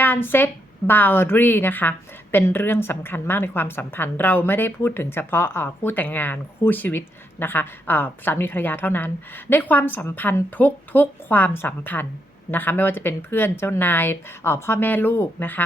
การเซต boundary นะคะเป็นเรื่องสำคัญมากในความสัมพันธ์ เราไม่ได้พูดถึงเฉพาะคู่แต่งงานคู่ชีวิตนะคะสามีภรรยาเท่านั้น ในความสัมพันธ์ทุกทุกความสัมพันธ์นะคะไม่ว่าจะเป็นเพื่อนเจ้านายพ่อแม่ลูกนะคะ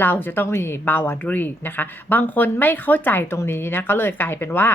เราจะต้องมี boundary นะคะบางคนไม่เข้าใจตรงนี้นะก็เลยกลายเป็นว่า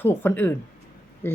ถูกคนอื่น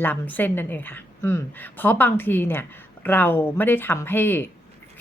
ล้ำเส้นนั่นเองค่ะ อืมเพราะบางทีเนี่ย เราไม่ได้ทำให้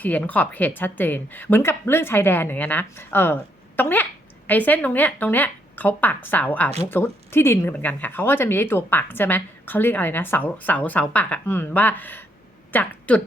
ขียนขอบเขตชัดเจน เหมือนกับเรื่องชายแดนอย่างเงี้ยนะเออตรงเนี้ยไอ้เส้นตรงเนี้ยตรงเนี้ยเขาปักเสาอ่าสมมติที่ดินเหมือนกันค่ะเขาก็จะมีไอตัวปักใช่ไหมเขาเรียกอะไรนะเสาเสาเสาปักอะอืมว่าจากจุด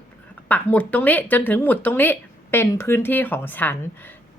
ปักหมุดตรงนี้ จนถึงหมุดตรงนี้เป็นพื้นที่ของฉัน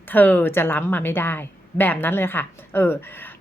เธอจะล้ำมาไม่ได้ แบบนั้นเลยค่ะ เออ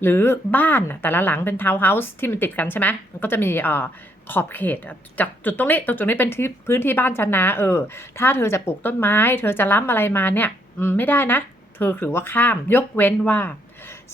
หรือบ้านน่ะแต่ละหลังเป็นทาวน์เฮาส์ที่มันติดกันใช่ไหมมันก็จะมีเอ่อขอบเขตจากจุดตรงนี้ตรงจุดนี้เป็นที่พื้นที่บ้านฉันนะเออ ถ้าเธอจะปลูกต้นไม้ เธอจะล้ำอะไรมาเนี่ยไม่ได้นะ เธอถือว่าข้าม ยกเว้นว่า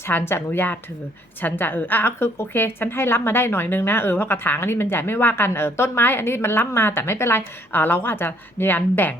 ฉันจะอนุญาตเธอ ฉันจะเอออะคือโอเค ฉันให้ล้ำมาได้หน่อยนึงนะเออเพราะกระถางอันนี้มันใหญ่ไม่ว่ากันเออต้นไม้ อันนี้มันล้ำมาแต่ไม่เป็นไรเออเราก็อาจจะมีการแบ่ง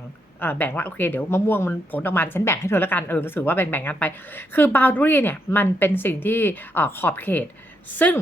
แบ่งว่าโอเคเดี๋ยวมะม่วงมันผลออกมาฉันแบ่งให้เธอแล้วกันเออรู้สึกว่าแบ่งๆกันไป คือ boundary เนี่ยมันเป็นสิ่งที่ขอบเขต ซึ่ง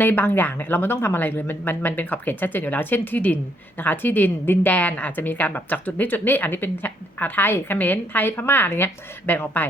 ในบางอย่างเนี่ยเราไม่ต้องทำอะไรเลยมันมันมันเป็นขอบเขตชัดเจนอยู่แล้ว เช่นที่ดินนะคะ ที่ดินดินแดนอาจจะมีการแบบจากจุดนี้จุดนี้ อันนี้เป็นอาไทยเขมรไทยพม่าอะไรเงี้ยแบ่งออกไป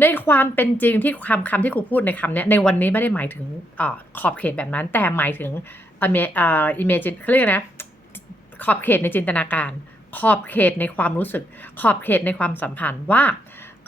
ในความเป็นจริงที่คำคำที่ครูพูดในคำเนี้ยในวันนี้ไม่ได้หมายถึงอขอบเขตแบบนั้น แต่หมายถึงเอ่อ imagine เขาเรียกนะขอบเขตในจินตนาการ ขอบเขตในความรู้สึก ขอบเขตในความสัมพันธ์ว่า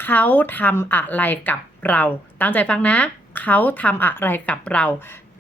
เขาทำอะไรกับเรา ตั้งใจฟังนะ เขาทำอะไรกับเรา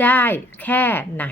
ได้แค่ไหน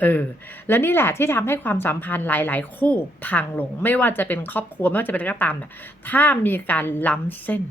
เออแล้วนี่แหละที่ทำให้ความสัมพันธ์หลาย ๆ คู่พังลง ไม่ว่าจะเป็นครอบครัวไม่ว่าจะเป็นอะไรก็ตามเนี่ยถ้ามีการล้ำเส้น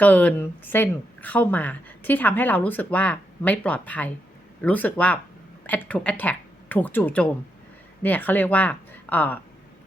เกินเส้นเข้ามา ที่ทำให้เรารู้สึกว่าไม่ปลอดภัย รู้สึกว่าถูกแอ t แทกถูกจู่โจมเนี่ยเขาเรียกว่าเออ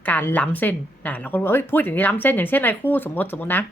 การล้ำเส้นนะเราก็รู้ว่าเอ้ยพูดอย่างนี้ล้ำเส้นอย่างเช่นในคู่สมมติสมมตินะ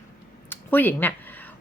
ผู้หญิงเนี่ย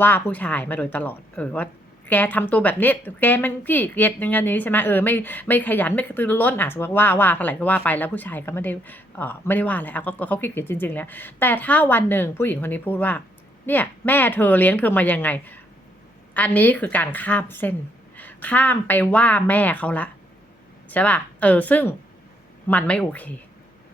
ว่าผู้ชายมาโดยตลอด เออว่าแกทำตัวแบบนี้ แกมันขี้เกียจอย่างนี้ใช่ไหมเออไม่ไม่ขยันไม่กระตือรือร้นอะสมมติว่าว่าเท่าไหร่ก็ว่าไปแล้วผู้ชายก็ไม่ได้เออไม่ได้ว่าอะไรอะก็ก็เขาขี้เกียจจริง ๆ แล้ว แต่ถ้าวันหนึ่งผู้หญิงคนนี้พูดว่า เนี่ยแม่เธอเลี้ยงเธอมายังไง อันนี้คือการข้ามเส้น ข้ามไปว่าแม่เขาละใช่ป่ะเออซึ่งมันไม่โอเค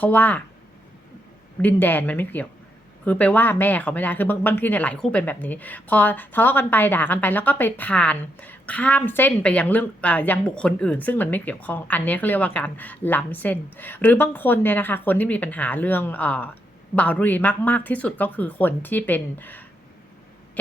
เพราะว่าดินแดนมันไม่เกี่ยว คือไปว่าแม่เขาไม่ได้ คือบางบางทีเนี่ยหลายคู่เป็นแบบนี้ พอทะเลาะกันไปด่ากันไป แล้วก็ไปผ่านข้ามเส้นไปยังเรื่องอยังบุคคลอื่น ซึ่งมันไม่เกี่ยวข้อง อันนี้เขาเรียกว่าการล้ำเส้น หรือบางคนเนี่ยนะคะ คนที่มีปัญหาเรื่องเอ่อบาวรีมากมากที่สุดก็คือคนที่เป็น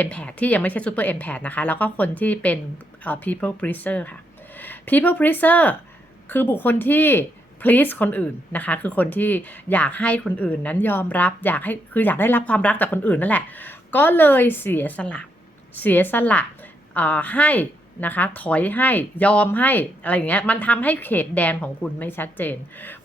empath ที่ยังไม่ใช่ super empath นะคะ แล้วก็คนที่เป็น people pleaser ค่ะ people pleaser คือบุคคลที่ please คนอื่นนะคะ คือคนที่อยากให้คนอื่นนั้นยอมรับอยากให้คืออยากได้รับความรักจากคนอื่นนั่นแหละ ก็เลยเสียสละเสียสละให้นะคะถอยให้ยอมให้อะไรอย่างเงี้ยมันทำให้เขตแดนของคุณไม่ชัดเจน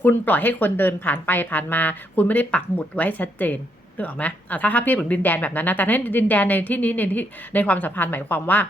คุณปล่อยให้คนเดินผ่านไปผ่านมา คุณไม่ได้ปักหมุดไว้ชัดเจน นึกออกไหมอะถ้าถ้าเทียบถึงดินแดนแบบนั้นนะ แต่ในดินแดนในที่นี้ในที่ในความสัมพันธ์หมายความว่า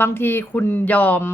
บางทีคุณยอม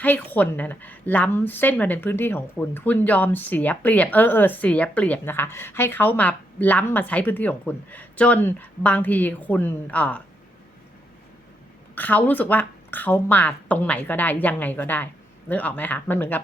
ให้คนนั้นล้ำเส้นมาในพื้นที่ของคุณ คุณยอมเสียเปรียบ เออเออเสียเปรียบนะคะ ให้เขามาล้ำมาใช้พื้นที่ของคุณ จนบางทีคุณเออเขารู้สึกว่าเขามาตรงไหนก็ได้ยังไงก็ได้นึกออกไหมคะ มันเหมือนกับ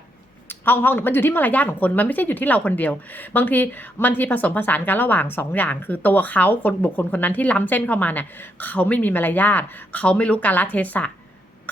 ห้องห้องมันอยู่ที่มารยาทของคนมันไม่ใช่อยู่ที่เราคนเดียว บางทีบางทีผสมผสานกันระหว่างสองอย่าง คือตัวเขาคนบุคคลคนนั้นที่ล้ำเส้นเข้ามาเนี่ยเขาไม่มีมารยาทเขาไม่รู้กาลเทศะ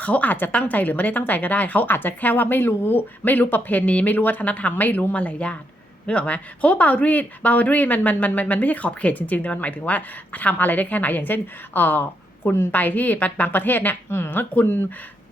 เขาอาจจะตั้งใจหรือไม่ได้ตั้งใจก็ได้ เขาอาจจะแค่ว่าไม่รู้ ไม่รู้ประเพณี ไม่รู้วัฒนธรรมไม่รู้มารยาทนึกออกไหมเพราะว่าบาวดรีบาวดรีมันมันมันมันมันไม่ใช่ขอบเขตจริงๆแต่มันหมายถึงว่าทำอะไรได้แค่ไหนอย่างเช่นเออคุณไปที่บางประเทศเนี่ยอืมคุณ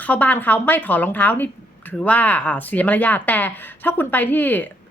เข้าบ้านเขาไม่ถอดรองเท้านี่ ถือว่าเสียมารยาทแต่ถ้าคุณไปที่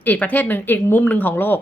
อีกประเทศหนึ่งอีกมุมหนึ่งของโลก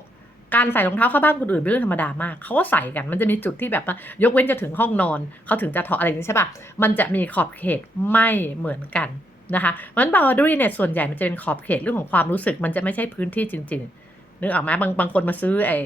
การใส่รองเท้าเข้าบ้านคนอื่นเป็นเรื่องธรรมดามากเขาก็ใส่กันมันจะมีจุดที่แบบยกเว้นจะถึงห้องนอนเขาถึงจะถอดอะไรอย่างนี้ใช่ปะมันจะมีขอบเขตไม่เหมือนกันนะคะเพราะฉะนั้นบาวดรีเนี่ยส่วนใหญ่มันจะเป็นขอบเขตเรื่องของความรู้สึก มันจะไม่ใช่พื้นที่จริง ๆนึกออกไหมบางบางคนมาซื้อไอ้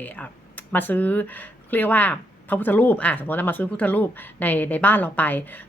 มาซื้อเรียกว่า พระพุทธรูปอะสมมติเรามาซื้อพุทธรูปในในบ้านเราไป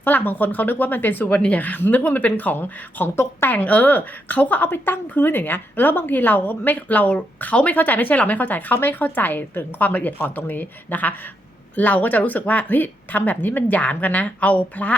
ฝรั่งบางคนเขานึกว่ามันเป็นซูวเนียร์ค่ะนึกว่ามันเป็นของของตกแต่งเออเขาก็เอาไปตั้งพื้นอย่างเงี้ย แล้วบางทีเราไม่เราเขาไม่เข้าใจไม่ใช่เราไม่เข้าใจเขาไม่เข้าใจถึงความละเอียดอ่อนตรงนี้นะคะเราก็จะรู้สึกว่าเฮ้ยทำแบบนี้มันหยามกันนะ เอาพระ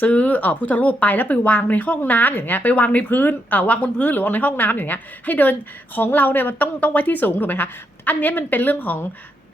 ซื้ออพุทธรูปไปแล้วไปวางในห้องน้ำอย่างเงี้ยไปวางในพื้นเออวางบนพื้นหรือวางในห้องน้ำอย่างเงี้ยให้เดินของเราเนี่ยมันต้องต้องไว้ที่สูงถูกไหมคะอันนี้มันเป็นเรื่องของ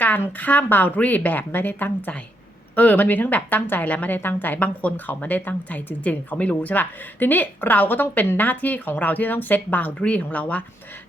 การข้าม boundary แบบไม่ได้ตั้งใจ เออ มันมีทั้งแบบตั้งใจและไม่ได้ตั้งใจ บางคนเขาไม่ได้ตั้งใจจริง ๆ เขาไม่รู้ใช่ป่ะ ทีนี้เราก็ต้องเป็นหน้าที่ของเราที่ต้องเซต boundary ของเราว่า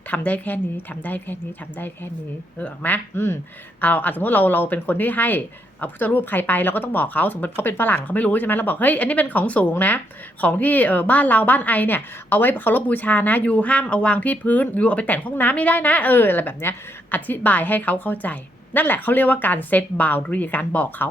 ทำได้แค่นี้ทำได้แค่นี้ทำได้แค่นี้ เออออกไหมอืม เอาสมมติเราเราเป็นคนที่ให้เอาพุทธรูปใครไปเราก็ต้องบอกเขาสมมติเขาเป็นฝรั่งเขาไม่รู้ใช่ไหมเราบอกเฮ้ยอันนี้เป็นของสูงนะ ของที่เออบ้านเราบ้านไอเนี่ยเอาไว้เคารพบูชานะยูห้ามเอาวางที่พื้นยูเอาไปแต่งห้องน้ำไม่ได้นะ เอออะไรแบบเนี้ยอธิบายให้เขาเข้าใจ นั่นแหละเขาเรียกว่าการเซต boundary การบอกเขา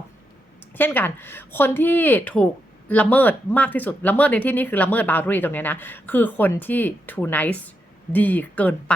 เช่นกัน คนที่ถูกละเมิดมากที่สุด ละเมิดในที่นี้คือละเมิด boundary ตรงนี้นะ คือคนที่ too nice ดีเกินไป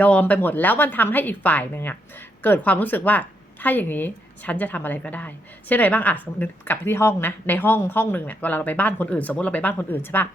ยอมไปหมดแล้วมันทำให้อีกฝ่ายหนึ่งอะเกิดความรู้สึกว่าถ้าอย่างนี้ฉันจะทำอะไรก็ได้ เช่นไรบ้างอะสมมติกลับไปที่ห้องนะ ในห้องห้องหนึ่งเนี่ยเวลาเราไปบ้านคนอื่น สมมติเราไปบ้านคนอื่นใช่ปะ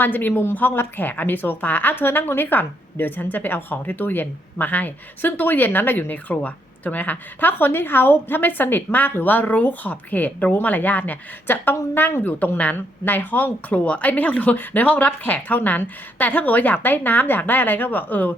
มันจะมีมุมห้องรับแขกมีโซฟาอะเธอนั่งตรงนี้ก่อน เดี๋ยวฉันจะไปเอาของที่ตู้เย็นมาให้ ซึ่งตู้เย็นนั้นอยู่ในครัว ถูกไหมคะถ้าคนที่เขาถ้าไม่สนิทมากหรือว่ารู้ขอบเขตรู้มารยาทเนี่ยจะต้องนั่งอยู่ตรงนั้นในห้องครัวไอ้ไม่ใช่ครัวในห้องรับแขกเท่านั้น แต่ถ้าเกิดว่าอยากได้น้ำอยากได้อะไรก็บอกเออ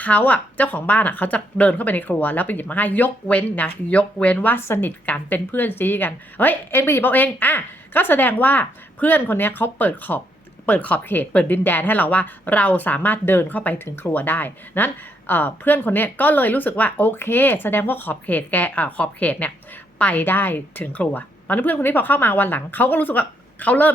เขาอะเจ้าของบ้านอะเขาจะเดินเข้าไปในครัว แล้วไปหยิบมาให้ยกเว้นนะยกเว้นว่าสนิทกันเป็นเพื่อนซีกันเฮ้ยเองไปหยิบเอาเองอะก็แสดงว่าเพื่อนคนนี้เขาเปิดขอบ เปิดขอบเขต เปิดดินแดนให้เราว่า เราสามารถเดินเข้าไปถึงครัวได้ นั้นเเพื่อนคนนี้ก็เลยรู้สึกว่าโอเค แสดงว่าขอบเขตแกเอ่อขอบเขตเนี่ยไปได้ถึงครัวตอนนั้นเพื่อนคนนี้พอเข้ามาวันหลังเขาก็รู้สึกว่าเขาเริ่ม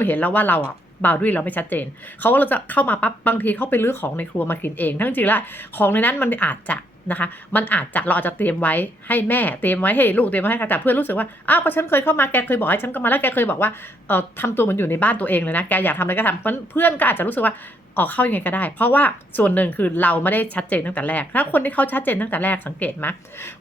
เห็นแล้วว่าเราอะบาวด้วยเราไม่ชัดเจน เขาก็จะเข้ามาปั๊บบางทีเขาไปรื้อของในครัวมากินเอง ทั้งจริงแล้วของในนั้นมันอาจจะ นะคะ มันอาจจะเราอาจจะเตรียมไว้ให้แม่เตรียมไว้ให้ลูกเตรียมไว้ให้ใครแต่เพื่อนรู้สึกว่าอ้าวก็ฉันเคยเข้ามาแกเคยบอกให้ฉันก็มาแล้วแกเคยบอกว่าเออทำตัวเหมือนอยู่ในบ้านตัวเองเลยนะแกอยากทำอะไรก็ทำเพื่อนก็อาจจะรู้สึกว่าออกเข้ายังไงก็ได้ เพราะว่าส่วนหนึ่งคือเราไม่ได้ชัดเจนตั้งแต่แรก ถ้าคนที่เขาชัดเจนตั้งแต่แรกสังเกตไหม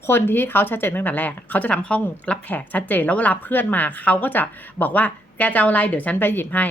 คนที่เขาชัดเจนตั้งแต่แรก เขาจะทำห้องรับแขกชัดเจนแล้วเวลาเพื่อนมาเขาก็จะบอกว่าแกจะเอาอะไรเดี๋ยวฉันไปหยิบให้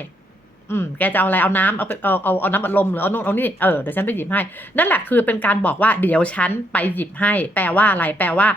อืมแกจะเอาอะไรเอาน้ำเอาไปเอาเอาเอาน้ำอัดลมหรือเอาโน่นเอานี่เออเดี๋ยวฉันไปหยิบให้ นั่นแหละคือเป็นการบอกว่าเดี๋ยวฉันไปหยิบให้ แปลว่าอะไรแปลว่า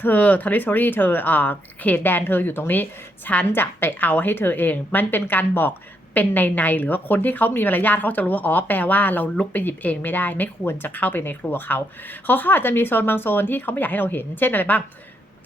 เธอ territory เธอเอ่อเขตแดนเธออยู่ตรงนี้ ฉันจะไปเอาให้เธอเอง มันเป็นการบอกเป็นในในหรือว่าคนที่เขามีมารยาทเขาจะรู้ว่าอ๋อแปลว่าเราลุกไปหยิบเองไม่ได้ ไม่ควรจะเข้าไปในครัวเขาเขาเขาอาจจะมีโซนบางโซนที่เขาไม่อยากให้เราเห็น เช่นอะไรบ้าง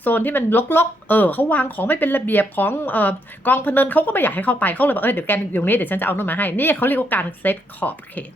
โซนที่มันลกๆ เออเขาวางของไม่เป็นระเบียบของเอ่อกองพนันเขาก็ไม่อยากให้เข้าไปเขาเลยบอกเออเดี๋ยวแกอยู่นี้เดี๋ยวฉันจะเอาโน่นมาให้ นี่เขาเรียกว่าการเซตขอบเขต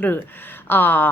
หรือเอ่อ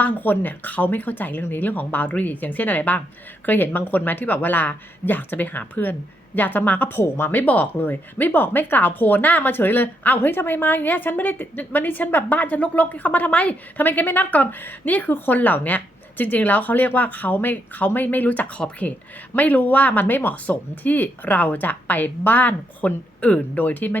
บางคนเนี่ยเขาไม่เข้าใจเรื่องนี้เรื่องของ boundary อย่างเช่นอะไรบ้าง เคยเห็นบางคนไหมที่แบบเวลาอยากจะไปหาเพื่อน อยากจะมาก็โผล่มาไม่บอกเลย ไม่บอกไม่กล่าวโผล่หน้ามาเฉยเลยอ้าวเฮ้ยทำไมมาอย่างเนี้ยฉันไม่ได้วันนี้ฉันแบบบ้านฉันรกๆเข้ามาทำไมทำไมแกไม่นัดก่อน นี่คือคนเหล่าเนี้ย จริง ๆ แล้วเขาเรียกว่าเขาไม่เขาไม่ไม่รู้จักขอบเขต ไม่รู้ว่ามันไม่เหมาะสมที่เราจะไปบ้านคนอื่น โดยที่ไม่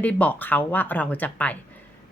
ได้บอกเขาว่าเราจะไป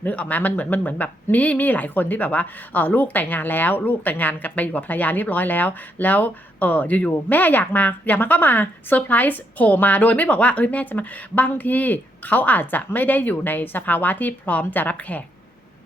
นึกออกไหมมันเหมือนมันเหมือนแบบมีมีหลายคนที่แบบว่าเออลูกแต่งงานแล้ว ลูกแต่งงานกับไปอยู่กับภรรยาเรียบร้อยแล้ว แล้วเอออยู่ๆแม่อยากมาอยากมาก็มาเซอร์ไพรส์โผล่มาโดยไม่บอกว่าเอ้ยแม่จะมาบางที่เขาอาจจะไม่ได้อยู่ในสภาวะที่พร้อมจะรับแขก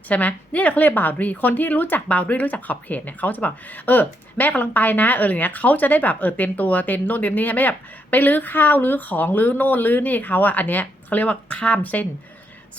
ใช่ไหมนี่เราเขาเรียกบาวดีคนที่รู้จักบาวดีรู้จักขอบเขตเนี่ยเขาจะบอกเออ แม่กำลังไปนะเอออย่างเงี้ยเขาจะได้แบบเออเต็มตัวเต็มโน่นเต็มนี่ไม่แบบไปลื้อข้าวลื้อของลื้อโน่นลื้อนี่เขาอะอันเนี้ยเขาเรียกว่าข้ามเส้น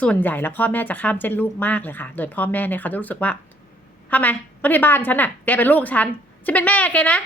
ส่วนใหญ่แล้วพ่อแม่จะข้ามเส้นลูกมากเลยค่ะ โดยพ่อแม่เนี่ยเขาจะรู้สึกว่าทำไมก็ที่บ้านฉันอะแกเป็นลูกฉัน ฉันเป็นแม่แกนะ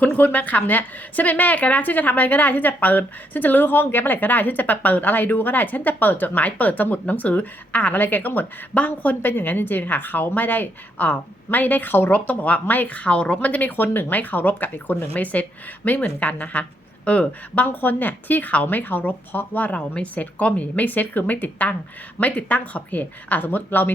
คุ้นๆไหมคำเนี้ยฉันเป็นแม่แกนะฉันจะทำอะไรก็ได้ฉันจะเปิด ฉันจะลื้อห้องแกเมื่อไหร่ก็ได้ฉันจะไปเปิดอะไรดูก็ได้ ฉันจะเปิดจดหมายเปิดสมุดหนังสืออ่านอะไรแกก็หมด บางคนเป็นอย่างนั้นจริงๆค่ะเขาไม่ได้เอ่อไม่ได้เคารพต้องบอกว่าไม่เคารพมันจะมีคนหนึ่งไม่เคารพกับอีกคนหนึ่งไม่เซ็ตไม่เหมือนกันนะคะเออบางคนเนี่ยที่เขาไม่เคารพเพราะว่าเราไม่เซ็ตก็มีไม่เซ็ตคือไม่ติดตั้ง ไม่ติดตั้งขอบเขตอ่าสมมติเรามี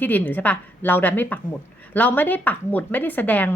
ที่ดินอยู่ใช่ปะเราดันไม่ปักหมุด เราไม่ได้ปักหมุดไม่ได้แสดง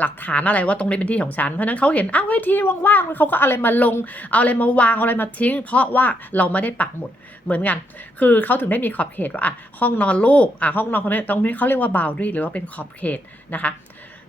หลักฐานอะไรว่าตรงนี้เป็นที่ของฉัน เพราะนั้นเขาเห็นอ้าวเฮ้ที่ว่างๆเขาก็อะไรมาลง เอาอะไรมาวางเอาอะไรมาทิ้ง เพราะว่าเราไม่ได้ปักหมุดเหมือนกัน คือเขาถึงได้มีขอบเขตว่าอะห้องนอนลูกอะห้องนอนคนนี้ตรงนี้เขาเรียกว่า boundary หรือว่าเป็นขอบเขตนะคะ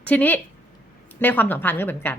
ทีนี้ในความสัมพันธ์ก็เหมือนกัน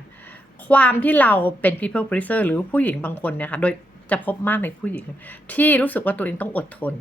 ความที่เราเป็น people pleaser หรือผู้หญิงบางคนเนี่ยค่ะโดยจะพบมากในผู้หญิง ที่รู้สึกว่าตัวเองต้องอดทน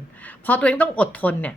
พอตัวเองต้องอดทนเนี่ย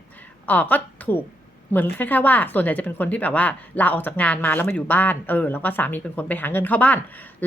ออก็ถูก เหมือนคล้ายๆว่าส่วนใหญ่จะเป็นคนที่แบบว่าลาออกจากงานมาแล้วมาอยู่บ้าน เออ แล้วก็สามีเป็นคนไปหาเงินเข้าบ้าน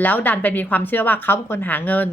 แล้วดันไปมีความเชื่อว่าเขาเป็นคนหาเงิน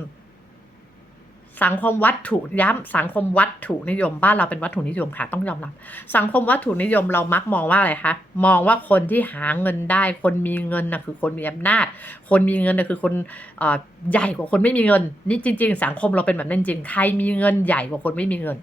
สังคมวัตถุย้ำสังคมวัตถุนิยม บ้านเราเป็นวัตถุนิยมค่ะ ต้องยอมรับ สังคมวัตถุนิยมเรามักมองว่าอะไรคะมองว่าคนที่หาเงินได้ คนมีเงินนะคือคนมีอำนาจ คนมีเงินนะคือคนอใหญ่กว่าคนไม่มีเงิน นี่จริง ๆ สังคมเราเป็นแบบนั้นจริงใครมีเงินใหญ่กว่าคนไม่มีเงิน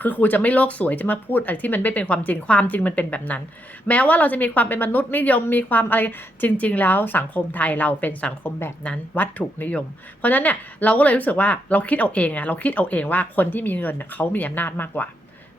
คือครูจะไม่โลกสวยจะมาพูดอะไรที่มันไม่เป็นความจริงความจริงมันเป็นแบบนั้น แม้ว่าเราจะมีความเป็นมนุษย์นิยมมีความอะไรจริง ๆ แล้วสังคมไทยเราเป็นสังคมแบบนั้น วัตถุนิยม เพราะฉะนั้นเนี่ยเราก็เลยรู้สึกว่าเราคิดเอาเองอะเราคิดเอาเองว่าคนที่มีเงินเนี่ยเขามีอำนาจมากกว่า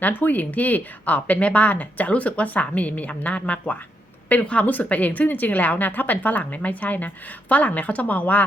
นั้นผู้หญิงที่เป็นแม่บ้านเนี่ยจะรู้สึกว่าสามีมีอำนาจมากกว่า เป็นความรู้สึกไปเองซึ่งจริง ๆ แล้วนะถ้าเป็นฝรั่งเนี่ยไม่ใช่นะฝรั่งเนี่ยเขาจะมองว่า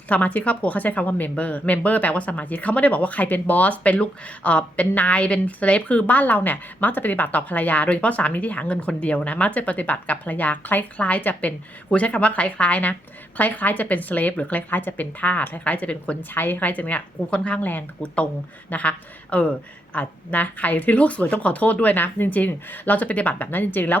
สมาชิกครอบครัวเขาใช้คำว่า member member แปลว่าสมาชิกเขาไม่ได้บอกว่าใครเป็นบอสเป็นลูกเออเป็นนายเป็นสเลฟคือบ้านเราเนี่ยมักจะปฏิบัติต่อภรรยาโดยเฉพาะสามีที่หาเงินคนเดียวนะมักจะปฏิบัติกับภรรยาคล้าย ๆ จะเป็นครูใช้คำว่าคล้ายๆนะคล้ายๆจะเป็นสเลฟหรือคล้าย ๆ จะเป็นทาสคล้ายๆ จะเป็นคนใช้คล้ายๆจะเนี่ยกูค่อนข้างแรงกูตรงนะคะเอออะนะใครที่โลกสวยต้องขอโทษด้วยนะ จริง ๆ เราจะปฏิบัติแบบนั้นจริง ๆ แล้ว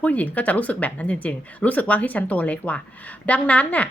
ผู้หญิงก็จะรู้สึกแบบนั้นจริง ๆ รู้สึกว่าที่ฉันตัวเล็กว่ะดังนั้นเนี่ย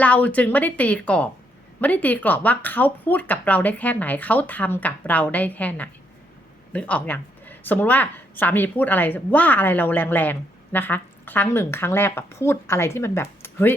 เราจึงไม่ได้ตีกรอบไม่ได้ตีกรอบว่าเขาพูดกับเราได้แค่ไหน เขาทำกับเราได้แค่ไหนนึกออกอย่างสมมุติว่าสามีพูดอะไรว่าอะไรเราแรงๆนะคะ ครั้งหนึ่งครั้งแรกแบบพูดอะไรที่มันแบบเฮ้ย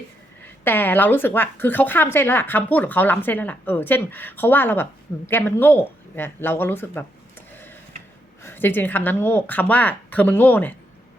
แต่เรารู้สึกว่าคือเขาข้ามเส้นแล้วล่ะคำพูดของเขาล้ำเส้นแล้วล่ะเออเช่นเขาว่าเราแบบแกมันโง่เนี่ยเราก็รู้สึกแบบ จริง ๆคำนั้นโง่คำว่าเธอมันโง่เนี่ย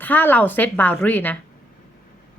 ถ้าเราเซตบาวดรีนะ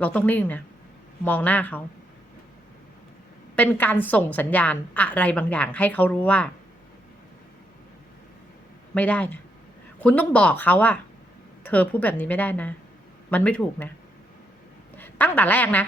เราต้องนิ่งนะมองหน้าเขา เป็นการส่งสัญญาณอะไรบางอย่างให้เขารู้ว่า ไม่ได้นะ คุณต้องบอกเขาว่า เธอพูดแบบนี้ไม่ได้นะ มันไม่ถูกนะ ตั้งแต่แรกนะ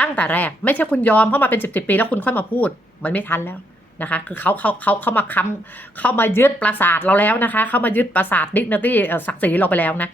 ตั้งแต่แรก ไม่ใช่คุณยอมเข้ามาเป็นสิบสิบปีแล้วคุณค่อยมาพูด มันไม่ทันแล้วนะคะ คือเขาเขาเขาเขามาค้ำเขามายึดประสาทเราแล้วนะคะ เขามายึดประสาทดิกนิตี้ศักดิ์ศรีเราไปแล้วนะ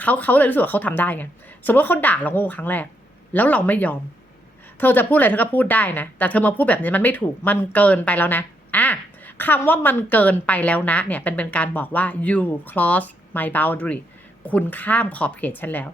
เขาเขาเลยรู้สึกว่าเขาทำได้ไง สมมติว่าเขาด่าเราโง่ครั้งแรก แล้วเราไม่ยอม เธอจะพูดอะไรเธอก็พูดได้นะ แต่เธอมาพูดแบบนี้มันไม่ถูกมันเกินไปแล้วนะอะคำว่ามันเกินไปแล้วนะ เนี่ยเป็นเป็นการบอกว่า you cross my boundary คุณข้ามขอบเขตฉันแล้ว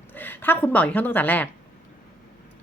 ถ้าคุณบอกอย่างนี้ตั้งแต่แรก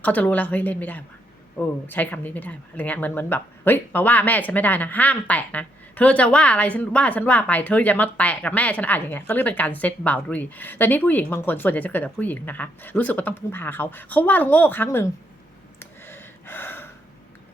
เขาจะรู้แล้วเฮ้ยเล่นไม่ได้วะเออใช้คำนี้ไม่ได้วะอะไรเงี้ยเหมือนเหมือนแบบเฮ้ยมาว่าแม่ฉันไม่ได้นะ ห้ามแตะนะเธอจะว่าอะไรฉันว่าฉันว่าไปเธออย่ามาแตะกับแม่ฉันอะอย่างเงี้ยก็เรียกเป็นการเซตบาวดรีแต่นี่ผู้หญิงบางคนส่วนใหญ่จะเกิดจากผู้หญิงนะคะ รู้สึกว่าต้องพึ่งพาเขาเขาว่าเราโง่ครั้งหนึ่ง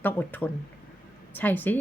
ต้องอดทน ใช่สิ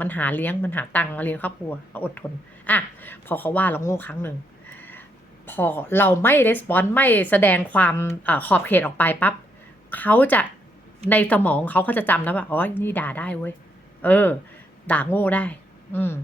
มันหาเลี้ยงมันหาตังค์มาเลี้ยงครอบครัวก็อดทน อะ พอเขาว่าเราโง่ครั้งหนึ่ง พอเราไม่รีสปอนไม่แสดงความอขอบเขตออกไปปั๊บเขาจะในสมองเขาเขาจะจำแล้วว่าอ๋อ นี่ด่าได้เว้ย เออ ด่าโง่ได้ อืม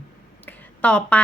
ต่อไป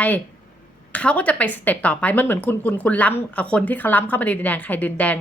เขาก็จะไปสเต็ปต่อไป มันเหมือนคุณคุณคุณล้ำคนที่เขาล้ำเข้ามาในดินแดงใครดินแดง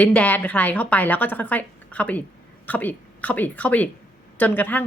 ดินแดนใครเข้าไปแล้วก็จะค่อย ๆ เข้าไปอีก เข้าไปอีก เข้าไปอีกเข้าไปอีก จนกระทั่ง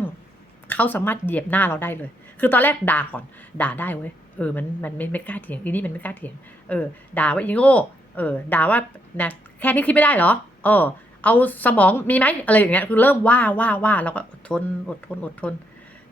เขาสามารถเหยียบหน้าเราได้เลย คือตอนแรกด่าก่อน ด่าได้เว้ยเออมันมันไม่ไม่กล้าเถียงอีนี่มันไม่กล้าเถียงเออด่าว่าอีโง่เออด่าว่านะแค่นี้คิดไม่ได้เหรอ เออ เอาสมองมีไหมอะไรอย่างเงี้ยคือเริ่มว่าว่าว่าแล้วก็อดทนอดทนอดทน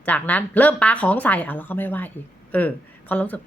จากนั้นเริ่มปาของใส่อะเราก็ไม่ว่าอีก เออ พอเรารู้สึก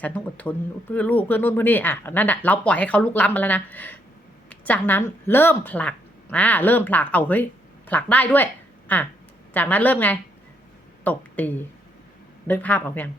ฉันต้องอดทนเพื่อลูกเพื่อนู่นเพื่อนี่อะนั่นแหะเราปล่อยให้เขาลุกล้ำมาแล้วนะจากนั้นเริ่มผลักอ่าเริ่มผลักเอาเฮ้ย ผลักได้ด้วย อะ จากนั้นเริ่มไง ตบตี นึกภาพออกยัง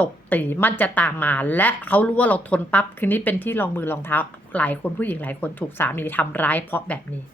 ตบตีมันจะตามมา และเขารู้ว่าเราทนปั๊บคืนนี้เป็นที่รองมือรองเท้า หลายคนผู้หญิงหลายคนถูกสามีทำร้ายเพราะแบบนี้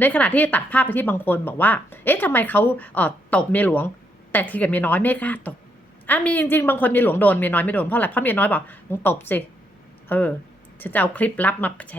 ในขณะที่ตัดภาพไปที่บางคนบอกว่า เอ๊ะทำไมเขาเอ่อตบเมียหลวง แต่ทีกับเมียน้อยไม่กล้าตบอะมีจริงๆบางคนเมียหลวงโดนเมียน้อยไม่โดนเพราะอะไรเพราะเมียน้อยบอกมึงตบสิเออฉันจะเอาคลิปลับมาแฉ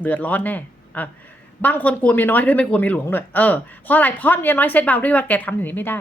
เดือดร้อนแน่อะ บางคนกลัวเมียน้อยด้วยไม่กลัวเมียหลวงด้วยเออเพราะอะไรเพราะเมียน้อยเซตบาวด้วยว่าแกทำอย่างนี้ไม่ได้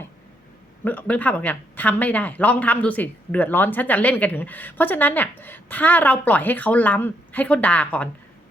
นึกนึกภาพออกยังทำไม่ได้ ลองทำดูสิ เดือดร้อนฉันจะเล่นกันถึง เพราะฉะนั้นเนี่ย ถ้าเราปล่อยให้เขาล้ำให้เขาด่าก่อน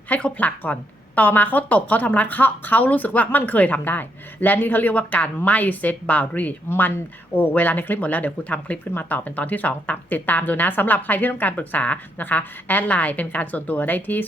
ให้เขาผลักก่อน ต่อมาเขาตบเขาทำร้ายเขาเขารู้สึกว่ามันเคยทำได้ และนี่เขาเรียกว่าการไม่เซตบาวรีมันโอ้เวลาในคลิปหมดแล้ว เดี๋ยวครูทำคลิปขึ้นมาต่อเป็นตอนที่ 2ตับติดตามดูนะสำหรับใครที่ต้องการปรึกษานะคะ แอดไลน์เป็นการส่วนตัวได้ที่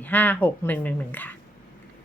0897456111 ค่ะ